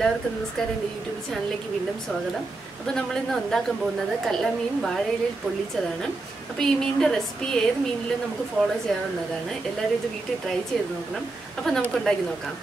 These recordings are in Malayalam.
എല്ലാവർക്കും നമസ്കാരം. എന്റെ യൂട്യൂബ് ചാനലിലേക്ക് വീണ്ടും സ്വാഗതം. അപ്പോൾ നമ്മളിന്ന് ഉണ്ടാക്കാൻ പോകുന്നത്? കല്ലമീൻ വാഴയിലിൽ പൊള്ളിച്ചതാണ്. അപ്പോൾ ഈ മീനിന്റെ റെസിപ്പി ഏത് മീനിലും നമുക്ക് ഫോളോ ചെയ്യാവുന്നതാണ്. എല്ലാവരും ഇത് വീട്ടിൽ ട്രൈ ചെയ്ത് നോക്കണം. അപ്പോൾ നമുക്ക് ഉണ്ടാക്കി നോക്കാം.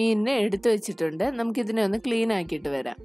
മീനിനെ എടുത്തു വെച്ചിട്ടുണ്ട്. നമുക്കിതിനെ ഒന്ന് ക്ലീൻ ആക്കിയിട്ട് വരാം.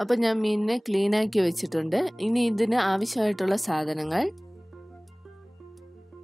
അപ്പോൾ ഞാൻ മീനിനെ ക്ലീൻ ആക്കി വെച്ചിട്ടുണ്ട്. ഇനി ഇതിന് ആവശ്യമായിട്ടുള്ള സാധനങ്ങൾ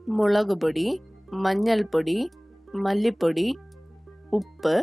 മുളക് പൊടി മഞ്ഞൾപ്പൊടി മല്ലിപ്പൊടി ഉപ്പ്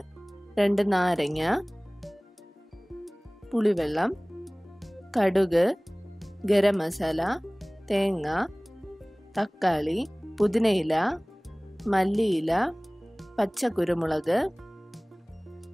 രണ്ട് നാരങ്ങ പുളിവെള്ളം കടുക് ഗരം മസാല തേങ്ങ തക്കാളി പുതിനയില മല്ലിയില പച്ച കുരുമുളക്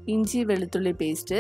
ഇഞ്ചി വെളുത്തുള്ളി പേസ്റ്റ്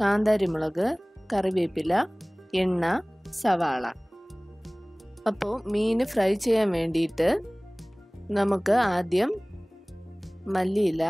കാന്താരിമുളക് കറിവേപ്പില എണ്ണ സവാള. അപ്പോൾ മീൻ ഫ്രൈ ചെയ്യാൻ വേണ്ടിയിട്ട് നമുക്ക് ആദ്യം മല്ലിയില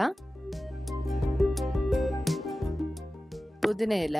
പുതിനയില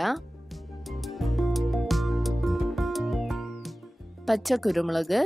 പച്ചക്കുരുമുളക്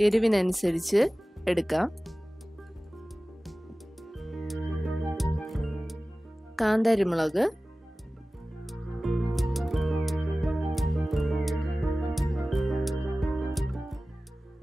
എരിവിനനുസരിച്ച് എടുക്കാം. കാന്താരിമുളക്.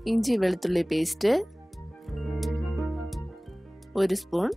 ഇഞ്ചി വെളുത്തുള്ളി പേസ്റ്റ്. ഒരു സ്പൂൺ.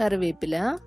കറിവേപ്പില.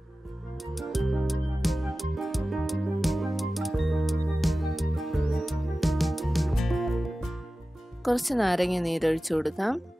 കുറച്ച് നാരങ്ങ നീരൊഴിച്ചു കൊടുക്കാം.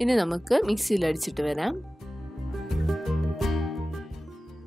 ഇനി നമുക്ക് മിക്സിയിൽ അടിച്ചിട്ട് വരാം.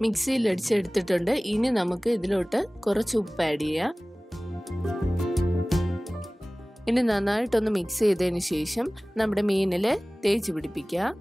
മിക്സിയിൽ അടിച്ചെടുത്തിട്ടുണ്ട്. ഇനി നമുക്ക് ഇതിലോട്ട് കുറച്ച് ഉപ്പ് ആഡ് ചെയ്യാം. ഇനി നന്നായിട്ടൊന്ന് മിക്സ് ചെയ്തതിന് ശേഷം നമ്മുടെ മീനിൽ തേച്ച് പിടിപ്പിക്കുക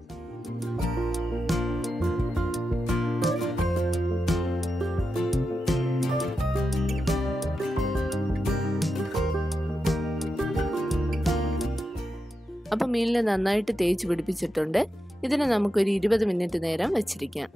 അപ്പോൾ മീനിൽ നന്നായിട്ട് തേച്ച് പിടിപ്പിച്ചിട്ടുണ്ട്. ഇതിനെ നമുക്കൊരു ഇരുപത് മിനിറ്റ് നേരം വെച്ചിരിക്കാം.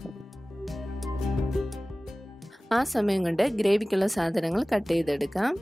ആ സമയം കൊണ്ട് ഗ്രേവിക്കുള്ള സാധനങ്ങൾ കട്ട് ചെയ്തെടുക്കാം.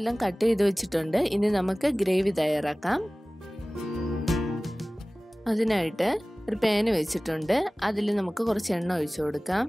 എല്ലാം കട്ട് ചെയ്ത് വെച്ചിട്ടുണ്ട്. ഇനി നമുക്ക് ഗ്രേവി തയ്യാറാക്കാം. അതിനായിട്ട് ഒരു പാന് വെച്ചിട്ടുണ്ട്. അതിൽ നമുക്ക് കുറച്ച് എണ്ണ ഒഴിച്ചു കൊടുക്കാം.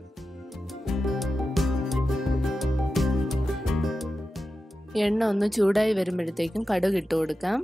എണ്ണ ഒന്ന് ചൂടായി വരുമ്പോഴത്തേക്കും കടുക് ഇട്ട് കൊടുക്കാം.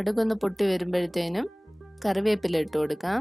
കടുകൊന്ന് പൊട്ടി വരുമ്പോഴത്തേനും കറിവേപ്പില ഇട്ട് കൊടുക്കാം.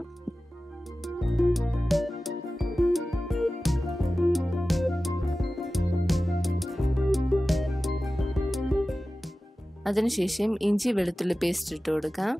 അതിനുശേഷം ഇഞ്ചി വെളുത്തുള്ളി പേസ്റ്റ് ഇട്ട് കൊടുക്കാം.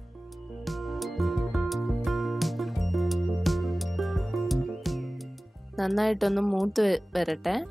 നന്നായിട്ടൊന്ന് മൂത്ത് വരട്ടെ.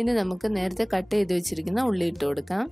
ഇനി നമുക്ക് നേരത്തെ കട്ട് ചെയ്ത് വെച്ചിരിക്കുന്ന ഉള്ളി ഇട്ട് കൊടുക്കാം.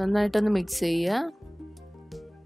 നന്നായിട്ടൊന്ന് മിക്സ് ചെയ്യുക.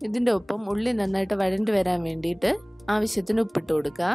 ഇതിന്റെ ഒപ്പം ഉള്ളി നന്നായിട്ട് വഴണ്ട് വരാൻ വേണ്ടിയിട്ട് ആവശ്യത്തിന് ഉപ്പിട്ട് കൊടുക്കുക.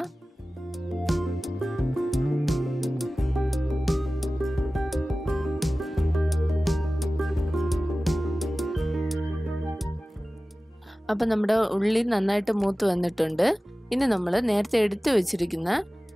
അപ്പം നമ്മുടെ ഉള്ളി നന്നായിട്ട് മൂത്ത് വന്നിട്ടുണ്ട്. ഇനി നമ്മൾ നേരത്തെ എടുത്തു വെച്ചിരിക്കുന്ന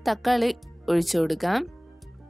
തക്കാളി ഒഴിച്ചു കൊടുക്കാം.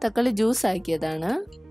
തക്കാളി ജ്യൂസ് ആക്കിയതാണ്.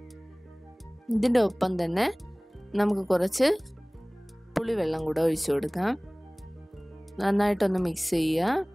ഇതിന്റെ ഒപ്പം തന്നെ നമുക്ക് കുറച്ച് പുളിവെള്ളം കൂടെ ഒഴിച്ചു കൊടുക്കാം. നന്നായിട്ടൊന്ന് മിക്സ് ചെയ്യുക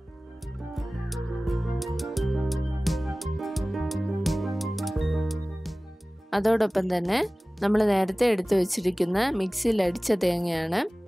അതോടൊപ്പം തന്നെ നമ്മൾ നേരത്തെ എടുത്തു വെച്ചിരിക്കുന്ന മിക്സിയിൽ അടിച്ച തേങ്ങയാണ്.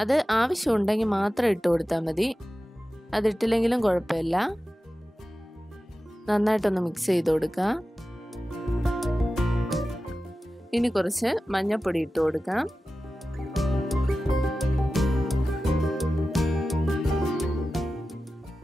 അത് ആവശ്യമുണ്ടെങ്കിൽ മാത്രം ഇട്ട് കൊടുത്താൽ മതി. അതിട്ടില്ലെങ്കിലും കുഴപ്പമില്ല. നന്നായിട്ടൊന്ന് മിക്സ് ചെയ്ത് കൊടുക്കുക ഇനി കുറച്ച് മഞ്ഞപ്പൊടി ഇട്ട് കൊടുക്കാം.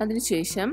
അതിനുശേഷം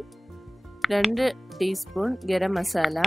രണ്ട് ടീസ്പൂൺ ഗരം മസാല.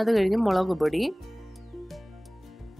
അത് കഴിഞ്ഞ് മുളക് പൊടി.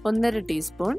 ഒന്നര ടീസ്പൂൺ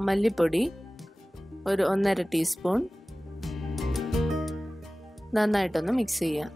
മല്ലിപ്പൊടി ഒരു ഒന്നര ടീസ്പൂൺ. നന്നായിട്ടൊന്ന് മിക്സ് ചെയ്യാം.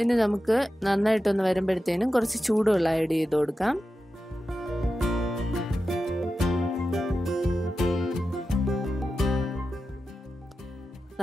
ഇനി നമുക്ക് നന്നായിട്ടൊന്ന് വരുമ്പോഴത്തേനും കുറച്ച് ചൂടുവെള്ളം ആഡ് ചെയ്ത് കൊടുക്കാം.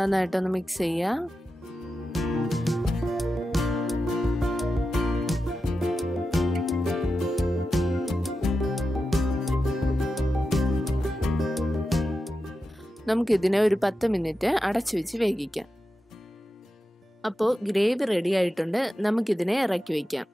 നന്നായിട്ടൊന്ന് മിക്സ് ചെയ്യുക നമുക്കിതിനെ ഒരു പത്ത് മിനിറ്റ് അടച്ചു വെച്ച് വേവിക്കാം. അപ്പോൾ ഗ്രേവി റെഡി ആയിട്ടുണ്ട്. നമുക്കിതിനെ ഇറക്കി വയ്ക്കാം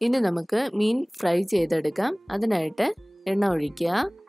ഇനി നമുക്ക് മീൻ ഫ്രൈ ചെയ്തെടുക്കാം. അതിനായിട്ട് എണ്ണ ഒഴിക്കുക.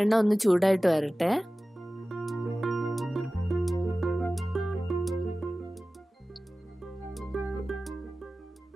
എണ്ണ ഒന്ന് ചൂടായിട്ട് വരട്ടെ.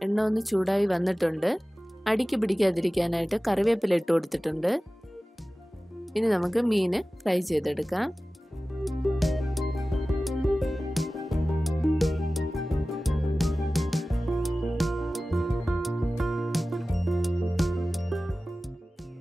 എണ്ണ ഒന്ന് ചൂടായി വന്നിട്ടുണ്ട്. അടിക്ക് പിടിക്കാതിരിക്കാനായിട്ട് കറിവേപ്പില ഇട്ട് കൊടുത്തിട്ടുണ്ട്. ഇനി നമുക്ക് മീൻ ഫ്രൈ ചെയ്തെടുക്കാം.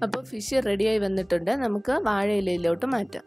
അപ്പോൾ ഫിഷ് റെഡിയായി വന്നിട്ടുണ്ട്. നമുക്ക് വാഴയിലയിലോട്ട് മാറ്റാം.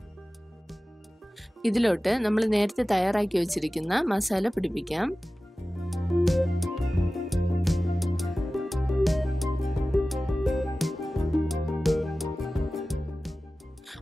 ഇതിലോട്ട് നമ്മൾ നേരത്തെ തയ്യാറാക്കി വെച്ചിരിക്കുന്ന മസാല പിടിപ്പിക്കാം.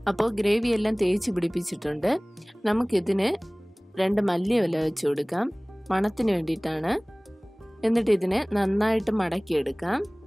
അപ്പോൾ ഗ്രേവി എല്ലാം തേച്ച് പിടിപ്പിച്ചിട്ടുണ്ട്. നമുക്കിതിന് രണ്ട് മല്ലി വില വെച്ച് കൊടുക്കാം. മണത്തിന് വേണ്ടിയിട്ടാണ്. എന്നിട്ട് ഇതിനെ നന്നായിട്ട് മടക്കിയെടുക്കാം.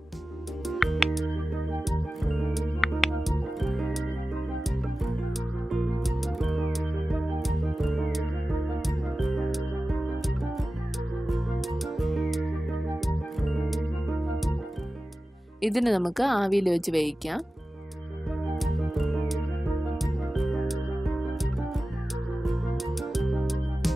ഇതിന് നമുക്ക് ആവിയിൽ വെച്ച് വേവിക്കാം.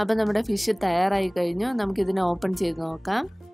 അപ്പം നമ്മുടെ ഫിഷ് തയ്യാറായി കഴിഞ്ഞു. നമുക്കിതിനെ ഓപ്പൺ ചെയ്ത് നോക്കാം.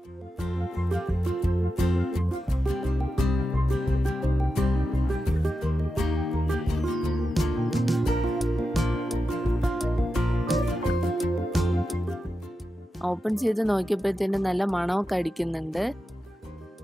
ഓപ്പൺ ചെയ്ത് നോക്കിയപ്പോഴത്തേനും നല്ല മണമൊക്കെ അടിക്കുന്നുണ്ട്.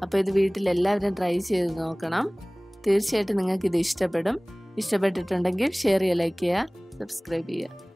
അപ്പോൾ ഇത് വീട്ടിൽ എല്ലാവരും ട്രൈ ചെയ്ത് നോക്കണം. തീർച്ചയായിട്ടും നിങ്ങൾക്കിത് ഇഷ്ടപ്പെടും. ഇഷ്ടപ്പെട്ടിട്ടുണ്ടെങ്കിൽ ഷെയർ ചെയ്യുക ലൈക്ക് ചെയ്യുക സബ്സ്ക്രൈബ് ചെയ്യുക.